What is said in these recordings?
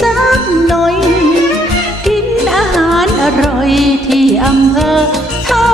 สักหน่อย กินอาหารอร่อยที่อำเภอท้อ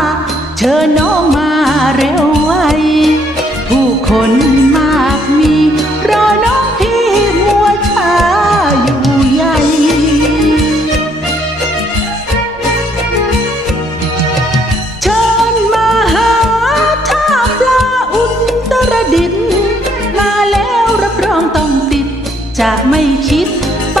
ไม่คิดไป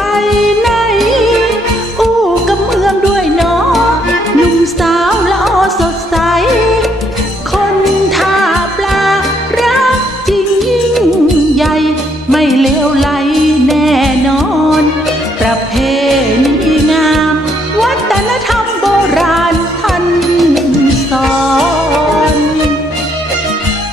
ไหน อู้กำเมืองด้วยเนาะหนุ่มสาวละอสดส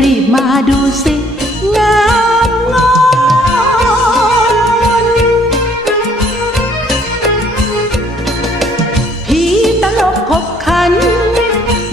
รีบมาดูสิงามงอนผีตลกขบขัน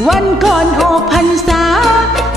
วันก่อนโอพันษา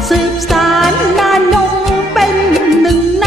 สืบสารนานงมเป็นหนึ่งใน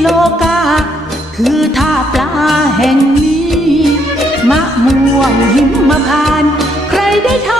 โลกา คือท่าปลาแห่งนี้ มะม่วงหิมะพาน ใครได้ทา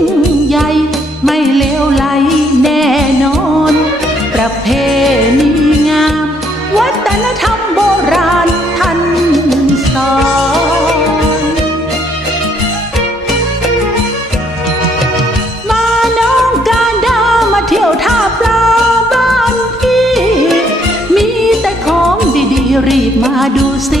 รีบมาดูสิ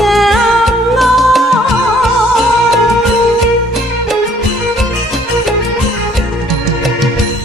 งามงอ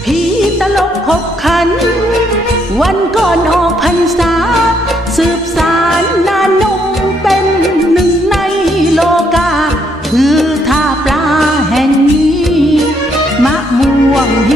ผีตลกหกขัน วันก่อนออกพรรษา สืบสารนานนมเป็นหนึ่งในโลกา คือท่าปลาแห่งนี้ มะม่วงหิ